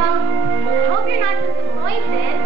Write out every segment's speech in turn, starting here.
Well, I hope you're not disappointed.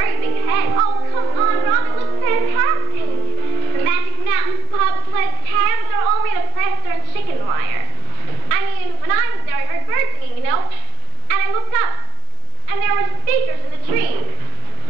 Very big heads. Oh, come on, Rob, it looks fantastic. The Magic Mountains, bobsleds, cabs, they're all made of plaster and chicken wire. I mean, when I was there, I heard birds singing, you know? And I looked up, and there were speakers in the trees.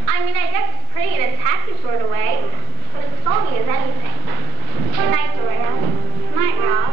I mean, I guess it's pretty in a tacky sort of way, but it's phony as anything. Good night. Good night, Rob.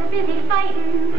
we're busy fighting.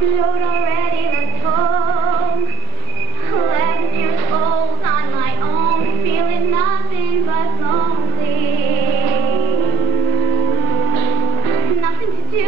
Load already was full. Eleven years old on my own, feeling nothing but lonely. Nothing to do,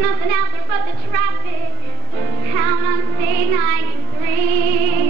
nothing out there but the traffic. Town on state 93.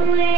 away.